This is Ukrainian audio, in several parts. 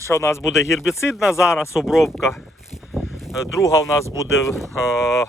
Перша у нас буде гербіцидна зараз обробка. Друга у нас буде е,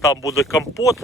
там буде компот.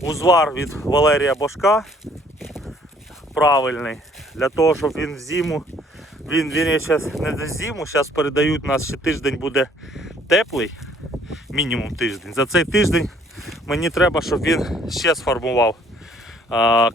Узвар від Валерія Бошка. Правильний. Для того, щоб він в зиму. Він, він зараз не до зиму, зараз передають нас ще тиждень буде теплий, мінімум тиждень. За цей тиждень мені треба, щоб він ще сформував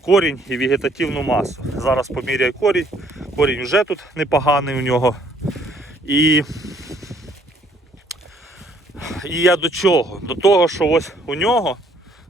корінь і вегетативну масу. Зараз поміряю корінь. Корінь вже тут непоганий у нього. І, і я до чого? До того, що ось у нього,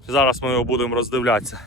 зараз ми його будемо роздивлятися,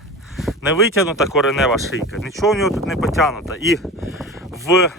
не витягнута коренева шийка, нічого в нього тут не потягнуто. І в,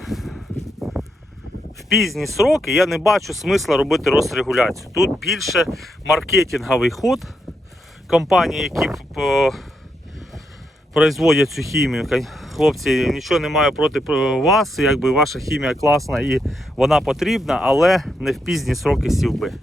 в пізні сроки я не бачу смисла робити розрегуляцію. Тут більше маркетинговий ход компанії, які е, производять цю хімію. Хлопці, нічого не маю проти вас, якби ваша хімія класна і вона потрібна, але не в пізні сроки сівби.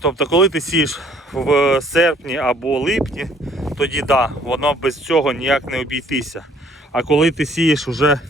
Тобто, коли ти сієш в серпні або липні, тоді да, воно без цього ніяк не обійтися. А коли ти сієш вже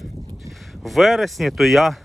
в вересні, то я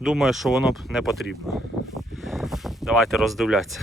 думаю, що воно б не потрібно. Давайте роздивлятися.